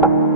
Thank